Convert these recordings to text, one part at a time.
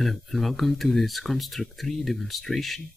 Hello and welcome to this Construct 3 demonstration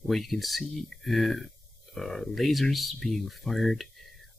where you can see uh, uh, lasers being fired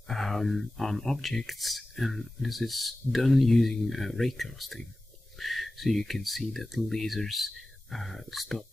um, on objects and this is done using uh, raycasting. So you can see that the lasers uh, stop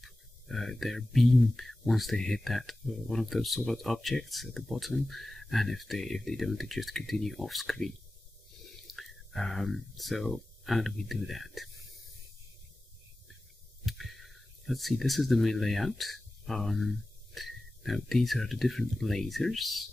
uh, their beam once they hit that uh, one of those solid objects at the bottom and if they if they don't they just continue off screen. Um, so how do we do that? Let's see this is the main layout. Um, now these are the different lasers.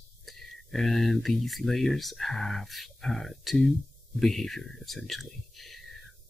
And these layers have uh, two behavior essentially.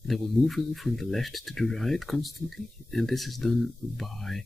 They will moving from the left to the right constantly. And this is done by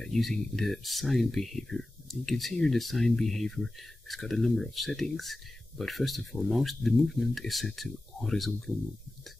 uh, using the sine behavior. You can see here the sine behavior has got a number of settings. But first and foremost the movement is set to horizontal movement.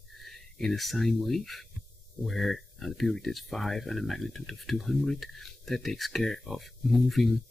In a sine wave where uh, the period is 5 and a magnitude of 200 that takes care of moving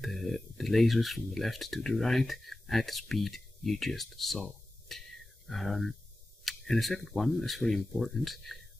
the, the lasers from the left to the right at the speed you just saw. Um, and the second one is very important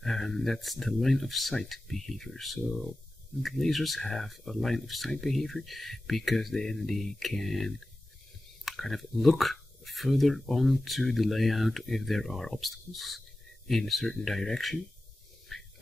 um, that's the line of sight behavior. So lasers have a line of sight behavior because then they can kind of look further onto the layout if there are obstacles in a certain direction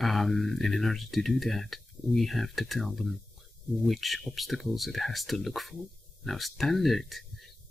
um, and in order to do that, we have to tell them which obstacles it has to look for. Now, standard,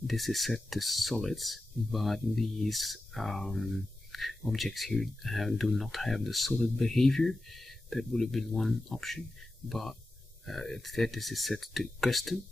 this is set to solids, but these um, objects here have, do not have the solid behavior. That would have been one option, but uh, instead this is set to custom.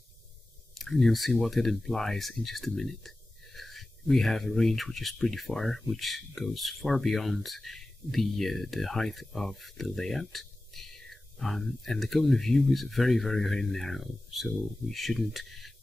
And you'll see what it implies in just a minute. We have a range which is pretty far, which goes far beyond the uh, the height of the layout. Um, and the cone of view is very very very narrow so we shouldn't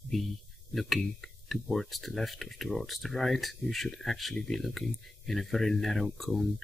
be looking towards the left or towards the right. You should actually be looking in a very narrow cone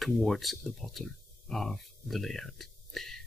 towards the bottom of the layout.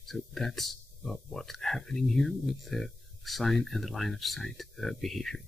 So that's uh, what's happening here with the sine and the line of sight uh, behavior.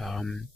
Um,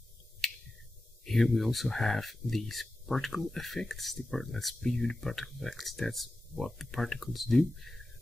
here we also have these particle effects. The part, let's preview the particle effects. That's what the particles do.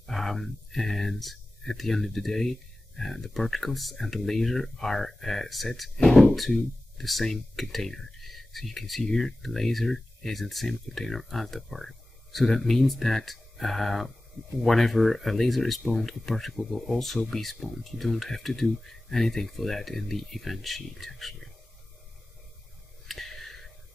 Um, and at the end of the day, uh, the particles and the laser are uh, set into the same container. So you can see here the laser is in the same container as the particle. So that means that uh, whenever a laser is spawned, a particle will also be spawned. You don't have to do anything for that in the event sheet actually.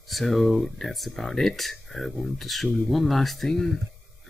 So that's about it. I want to show you one last thing.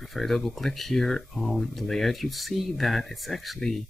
If I double click here on the layout, you see that it's actually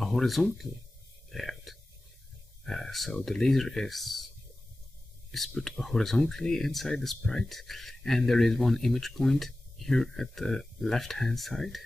a horizontal layout. Uh, so the laser is is put horizontally inside the sprite and there is one image point here at the left hand side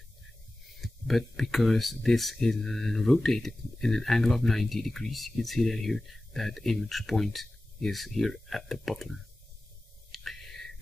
but because this is rotated in an angle of 90 degrees you can see that here that image point is here at the bottom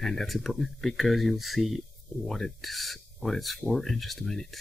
and that's important because you'll see what it's what it's for in just a minute.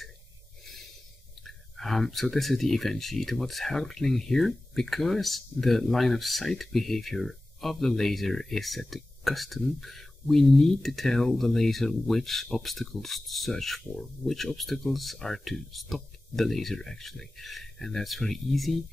Um, so this is the event sheet. And what's happening here because the line of sight behavior of the laser is set to custom we need to tell the laser which obstacles to search for which obstacles are to stop the laser actually. And that's very easy.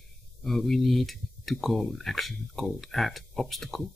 Uh, we need to call an action called add obstacle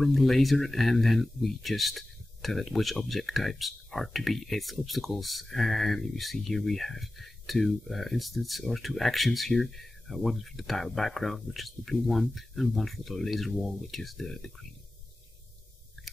from the laser and then we just tell it which object types are to be its obstacles. And you see here we have two uh, instances or two actions here. Uh, one for the tile background which is the blue one and one for the laser wall which is the, the green.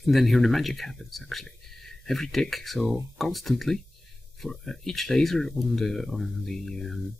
And then here the magic happens actually. Every tick so constantly for uh, each laser on the on the um,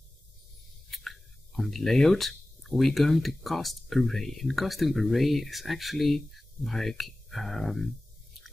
on the layout we're going to cast a ray and casting a ray is actually like um,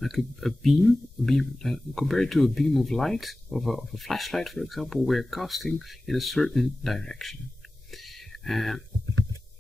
like a, a, beam, a beam uh, compared to a beam of light of a, of a, flashlight, for example, we're casting in a certain direction. And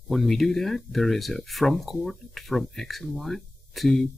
when we do that, there is a from coordinate from x and y to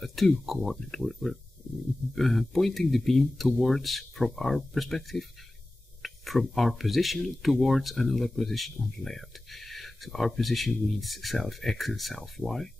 a to coordinate. We're, we're uh, pointing the beam towards, from our perspective, from our position towards another position on the layout. So our position means self x and self y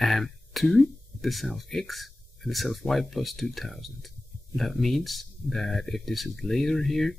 and 2 the self x and the self y plus 2000 that means that if this is laser here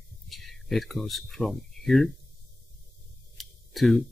it goes from here to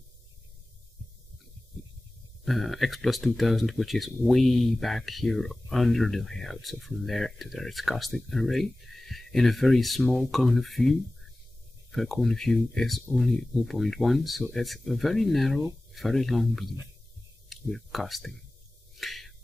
uh, x plus 2000 which is way back here under the layout. So from there to there it's casting array. In a very small cone of view the cone of view is only 0.1 so it's a very narrow very long beam we're casting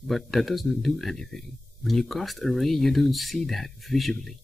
but that doesn't do anything when you cast a ray, you don't see that visually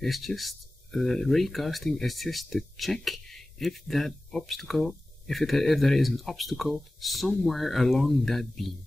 it's just uh, ray casting is just to check if that obstacle if, it, if there is an obstacle somewhere along that beam.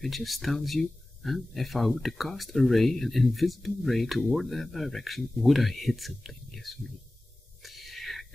It just tells you uh, if I were to cast a ray, an invisible ray toward that direction, would I hit something? Yes or no?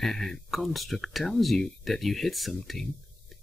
And construct tells you that you hit something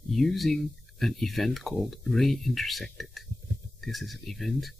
using an event called ray intersected. This is an event,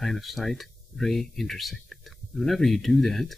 line of sight, ray intersected. Whenever you do that,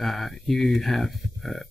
uh, you have uh,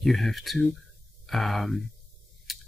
you have two um,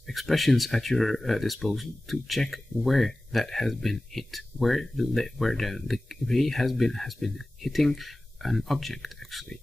expressions at your uh, disposal to check where that has been hit, where the where the, the ray has been has been hitting an object actually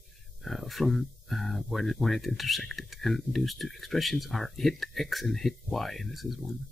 uh, from uh, when when it intersected. And those two expressions are hit x and hit y, and this is one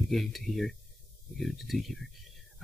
we're going to here we're going to do here.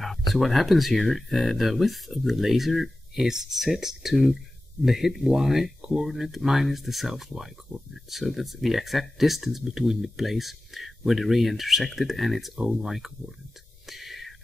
Uh, so what happens here? Uh, the width of the laser is set to the hit y coordinate minus the self y coordinate. So that's the exact distance between the place where the ray intersected and its own y coordinate.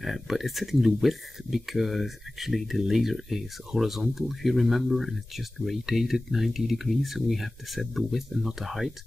Uh, but it's setting the width because actually the laser is horizontal if you remember and it's just rotated 90 degrees so we have to set the width and not the height.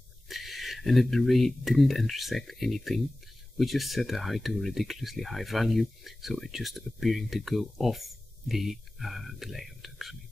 And if the ray didn't intersect anything we just set the height to a ridiculously high value so it's just appearing to go off the, uh, the layout actually.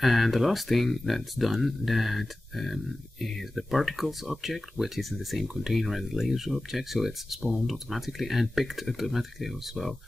And the last thing that's done that um, is the particles object, which is in the same container as the laser object, so it's spawned automatically and picked automatically as well.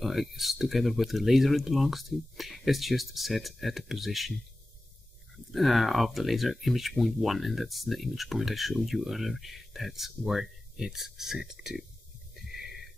Uh, together with the laser it belongs to, it's just set at the position uh, of the laser image point 1, and that's the image point I showed you earlier. That's where it's set to.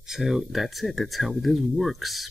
So that's it, that's how this works.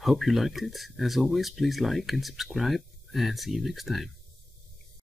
Hope you liked it. As always, please like and subscribe and see you next time.